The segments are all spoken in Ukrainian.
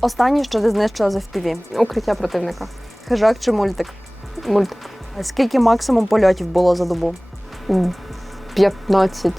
Останнє, що ти знищила з FPV? Укриття противника. Хижак чи мультик? Мультик. Скільки максимум польотів було за добу? 15,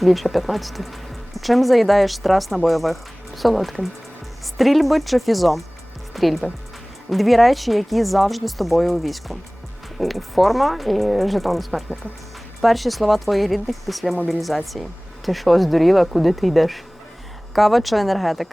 більше 15. Чим заїдаєш стрес на бойових? Солодким. Стрільби чи фізо? Стрільби. Дві речі, які завжди з тобою у війську. Форма і жетон смертника. Перші слова твоїх рідних після мобілізації. Ти що, здуріла, куди ти йдеш? Кава чи енергетик?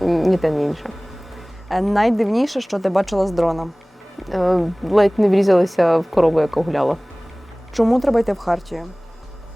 Ні те, ні інше. Е, Найдивніше, що ти бачила з дрона. Е, Ледь не врізалися в корову, яка гуляла. Чому треба йти в хартію?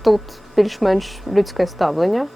Тут більш-менш людське ставлення.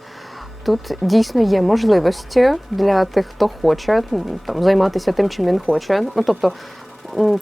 Тут дійсно є можливості для тих, хто хоче там, займатися тим, чим він хоче. Ну, тобто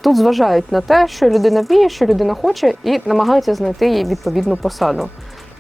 тут зважають на те, що людина вміє, що людина хоче, і намагаються знайти їй відповідну посаду.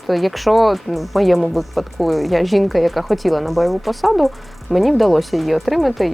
Тобто, якщо в моєму випадку я жінка, яка хотіла на бойову посаду, мені вдалося її отримати.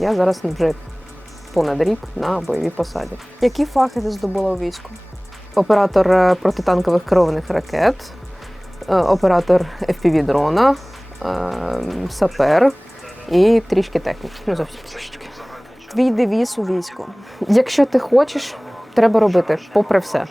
Я зараз вже понад рік на бойовій посаді. Які фахи ти здобула у війську? оператор е, протитанкових керованих ракет, е, оператор FPV-дрона, е, сапер і трішки техніки. Ну, зовсім трішечки. Твій девіз у війську. Якщо ти хочеш, треба робити, попри все.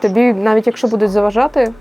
Тобі, навіть якщо будуть заважати,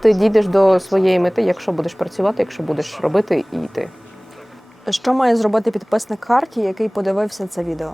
ти дійдеш до своєї мети, якщо будеш працювати, якщо будеш робити і йти. Що має зробити підписник Харті, який подивився це відео?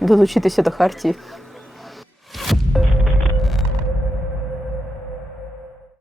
Долучитися до хартії.